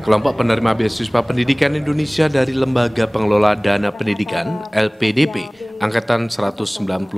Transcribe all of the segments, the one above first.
Kelompok penerima beasiswa pendidikan Indonesia dari Lembaga Pengelola Dana Pendidikan LPDP Angkatan 198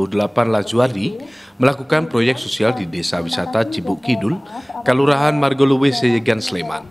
Lajuardi melakukan proyek sosial di Desa Wisata Cibuk Kidul, Kelurahan Margoluwe, Seyegan, Sleman.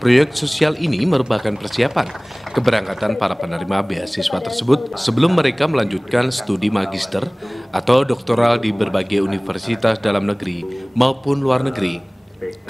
Proyek sosial ini merupakan persiapan keberangkatan para penerima beasiswa tersebut sebelum mereka melanjutkan studi magister atau doktoral di berbagai universitas dalam negeri maupun luar negeri.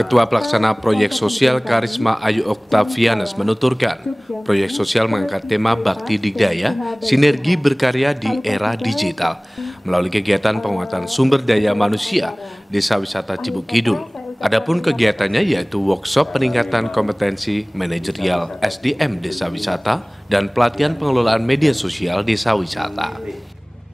Ketua Pelaksana Proyek Sosial Karisma Ayu Oktavianus menuturkan, proyek sosial mengangkat tema Bakti Digdaya, sinergi berkarya di era digital, melalui kegiatan penguatan sumber daya manusia Desa Wisata Cibuk Kidul. Adapun kegiatannya yaitu workshop peningkatan kompetensi manajerial SDM Desa Wisata dan pelatihan pengelolaan media sosial Desa Wisata.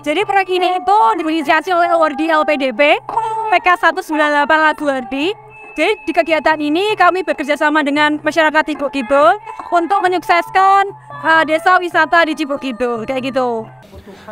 Jadi proyek ini itu diinisiasi oleh ORD LPDP PK 198 Laguardi. Jadi di kegiatan ini kami bekerja sama dengan masyarakat Cibuk Kidul untuk menyukseskan uh, desa wisata di Cibuk Kidul kayak gitu.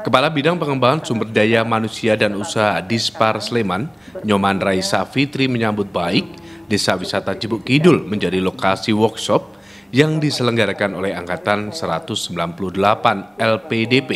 Kepala Bidang Pengembangan Sumber Daya Manusia dan Usaha Dispar Sleman, Nyoman Raisa Fitri menyambut baik Desa Wisata Cibuk Kidul menjadi lokasi workshop yang diselenggarakan oleh Angkatan 198 LPDP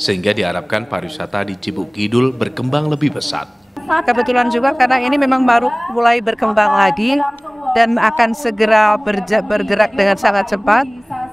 sehingga diharapkan pariwisata di Cibuk Kidul berkembang lebih pesat. Kebetulan juga karena ini memang baru mulai berkembang lagi dan akan segera bergerak dengan sangat cepat.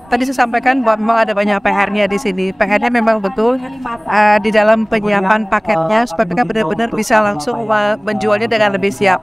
Tadi saya sampaikan bahwa memang ada banyak PR-nya di sini. PR-nya memang betul uh, di dalam penyiapan paketnya supaya mereka benar-benar bisa langsung menjualnya dengan lebih siap.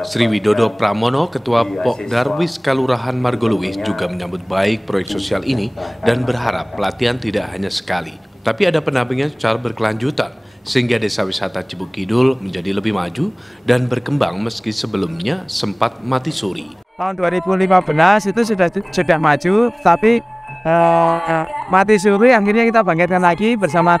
Sri Widodo Pramono, Ketua Pok Darwis Kalurahan Margoluwis juga menyambut baik proyek sosial ini dan berharap pelatihan tidak hanya sekali, tapi ada pendampingan secara berkelanjutan sehingga desa wisata Cibuk Kidul menjadi lebih maju dan berkembang meski sebelumnya sempat mati suri tahun 2015 itu sudah sudah maju tapi uh, mati suri akhirnya kita bangkitkan lagi bersama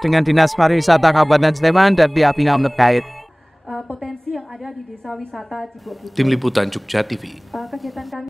dengan Dinas Pariwisata Kabupaten Sleman dan pihak-pihak terkait. Uh, potensi yang ada di desa wisata Tim Liputan Jogja TV. Uh, kegiatan kami